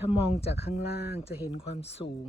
ถ้ามองจากข้างล่างจะเห็นความสูง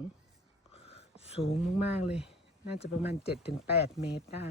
สูงมากๆเลย น่าจะประมาณเจ็ดถึงแปดเมตรได้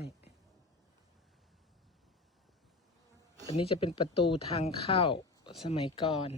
อันนี้จะเป็นประตูทางเข้าสมัยก่อน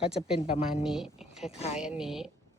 ก็จะเป็นประมาณนี้ คล้ายๆ อันนี้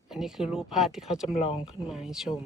อันนี้คือรูปภาพที่เขาจำลองขึ้นมาให้ชม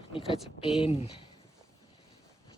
อันนี้ก็จะเป็น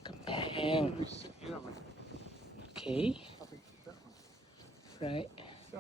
กำแพงโอเค right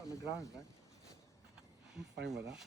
on the ground, right? I'm fine with that.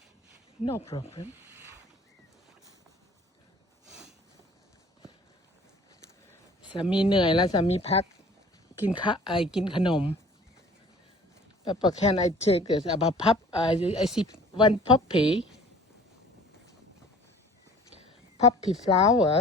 no problem สามีเหนื่อยแล้วสามีพักกินข้าไอกินขนม Papa can I take this about pop I I see one puppy puppy flower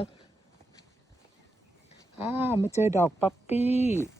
อ่ามาเจอดอกป๊อปปี้อั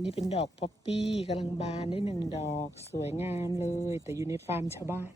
นนี้เป็นดอกป๊อปปี้กำลังบานได้หนึ่งดอกสวยงามเลย แต่อยู่ในฟาร์มชาวบ้าน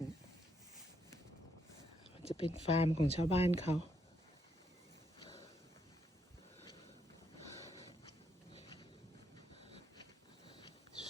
มันจะเป็นฟาร์มของชาวบ้านเขา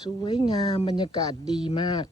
สวยงามบรรยากาศดีมาก